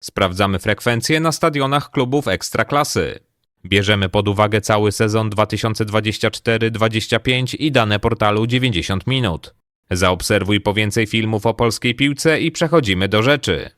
Sprawdzamy frekwencje na stadionach klubów ekstraklasy. Bierzemy pod uwagę cały sezon 2024-25 i dane portalu 90 minut. Zaobserwuj po więcej filmów o polskiej piłce i przechodzimy do rzeczy.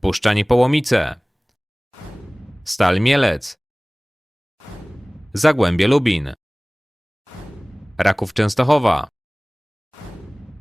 Puszczanie Połomice. Stal Mielec. Zagłębie Lubin. Raków Częstochowa.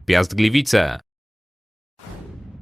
Piast Gliwice.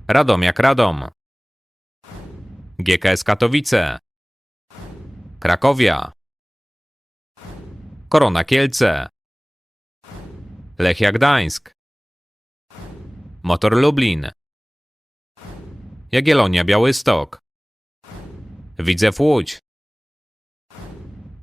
Radomiak Radom. GKS Katowice. Krakowia. Korona Kielce. Lechia Gdańsk. Motor Lublin. Jagiellonia Białystok. Widzew Łódź.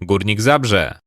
Górnik Zabrze.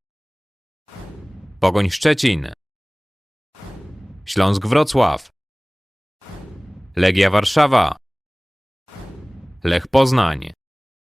Pogoń Szczecin. Śląsk Wrocław. Legia Warszawa. Lech Poznań.